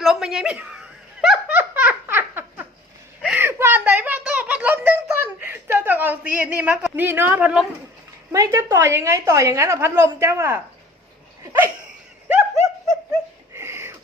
ดลมมันยังไม่บ้านไหนบ้านต่อพัดลมทั้งต้นเจ้าต้องเอาสีนี่มาก่อนนี่เนาะพัดลม ไม่จะต่อยังไงต่ออย่างนั้นเหรอพัดลมเจ้าอะ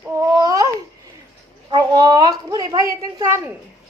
โอ้ยเอาออกผู้ใดพายจังสั้น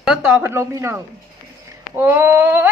ต้นต่อพัดลมพี่น้องโอ้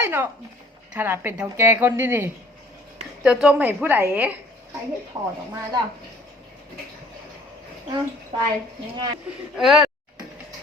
ยเนาะขนาดเป็นเท่าแก่คนนี่นี่จะจมให้ผู้ใดใครให้ถอดออกมาล่ะ เอาไปยังไงเออ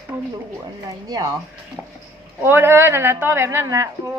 เขารู้อะไรเนี่ยเหรอโอ้เออนั่นละต่อแบบนั้นละโอ้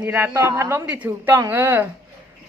นี่ละต่อพัดลมที่ถูกต้องเออ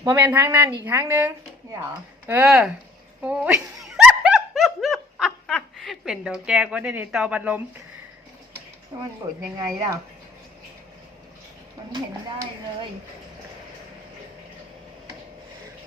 โมเมนทางนั้นอีกทางหนึง เนี่ยเหรอเออ โอ้ย เป็นดอกแก้ก็ได้ในต่อพัดลม แล้วมันหลุดยังไงล่ะ มันเห็นได้เลย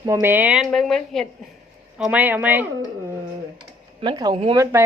โมเมนเบิ้งเบิ้งเห็ด เอาไหมเอาไหมเออ มันเข่าหูมันไป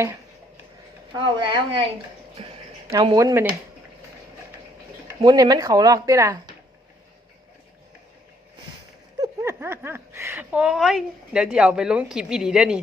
เข้าแล้วไง เอาหมุนมาเนี่ยหมุนเนี่ยมันเข่าลอกติล่ะ โอ้ย เดี๋ยวจะเอาไปลงคลิปอีดีเด้อนี่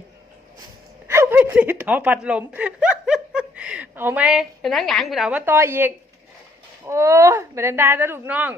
ไม่สีต่อปัดลม เอาไหมเป็นทั้งหลังกูเอามาต่ออีก โอ้ยเป็นดาจะลูกน้อง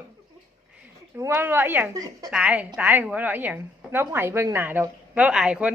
หัวเราะอหย่างตายตายหัวเราะอหย่างเราไผ่เบิ่งหน้าดอกเราอายคน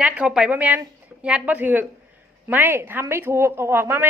ยัดเข้าไปบ่แมน ยัดบ่ถือกไม่ทำไม่ถูกเอาออกมาไหม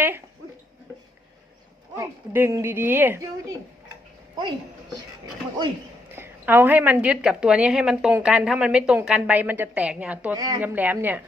อุ้ยดึงดีดูดิอุ้ยมึงอุ้ย ๆ เอาให้มันยึดกับตัวนี้ให้มันตรงกัน ถ้ามันไม่ตรงกันใบมันจะแตกเนี่ย ตัวแหม่แหลมๆเนี่ย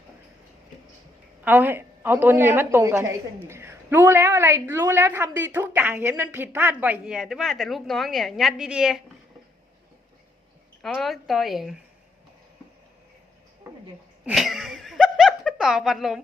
เอาให้ เอาตัวนี้มันตรงกันใช้กันอยู่รู้แล้วอะไร รู้แล้วทำดีทุกอย่างเห็นมันผิดพลาดบ่อยเนี่ยแต่ว่าแต่ลูกน้องเนี่ย ยัดดีๆ เอาแล้วต่อเองเดี๋ยว ต่อพัดลม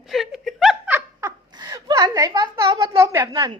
ผ่านไหนปั๊บต่อพัดลมแบบนั้น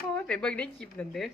โอ้ยไปเบิ่งได้คลิปนั่นเด้อ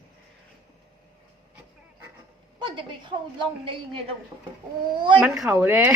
มันจะไปเข้าร่องได้ยังไงล่ะโอ้ยมันเข่าเลย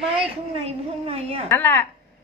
ไม่ข้างในข้างในอะนั่นแหละ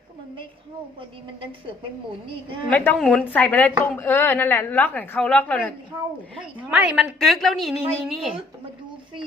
ก็มันไม่เข้าพอดีมันดันเสือกเป็นหมุนอีกนะไม่ต้องหมุนใส่ไปเลยตรงเออนั่นแหละล็อกอะเข้าล็อกแล้วไม่นะเข้าไม่เข้าไม่มันกึกแล้วนี่นี่นี่นี่ไม่กึ๊กมาดูสิ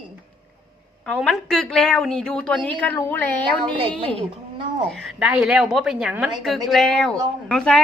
เอามันกึกแล้วนี่ดูตัวนี้ก็รู้แล้วดานี่ เหล็กมันอยู่ข้างนอก ได้แล้วเพราะเป็นอย่างมันไม่กึกมันไม่ได้แล้วเข้าร่องเอาใส่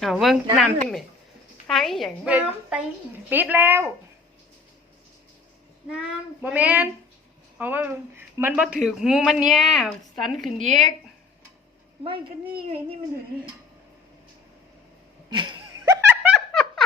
เอาเบิ่งน้ำน้ำที่ไหนทางอีหยังเบิ่งน้ำเต็มปิดแล้วน้ำบ่แม่นเอามามันบ่ถือหูมันเนี่ยสันขึ้นเยกไม่ก็นี่ไงนี่มันอยู่นี่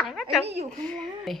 ไอ้นี่อยู่ข้างล่างไม่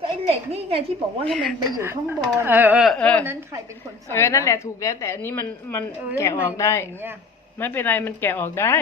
ก็ไอ้ เหล็กนี่ไงที่บอกว่าให้มันไปอยู่ข้างบนเออเออเออวันนั้นใครเป็นคนใส่เออ นั่นแหละถูกแล้ว แต่อันนี้มันมันเออล้วแกะออกได้ทำมย่างเงี้ย ไม่เป็นไรมันแกะออกได้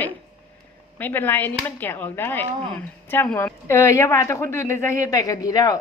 ไม่เป็นไรอันนี้มันแกะออกได้อ๋ออื มช่างหัว เอออย่าว่าแต่คนอื่นเลยจะเฮ็ดแต่ก็ดีแล้ว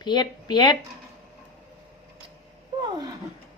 เพียดเพียด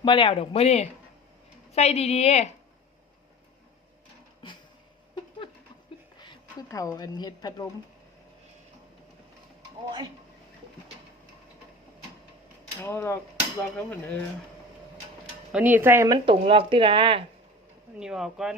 บ่แล้วดอกมื้อนี้ใส่ดีๆผู้เฒ่าอันเฮ็ดพัดลมโอ้ย เอาลอกลอกแล้วเหมือนเออเอานี่ใส่ให้มันตรงลอกติล่ะเอานี่ออกก่อน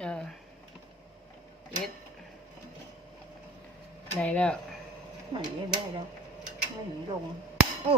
เออเอ็ดไหนแล้ว ไม่ได้แล้วไม่เห็นลงโอ้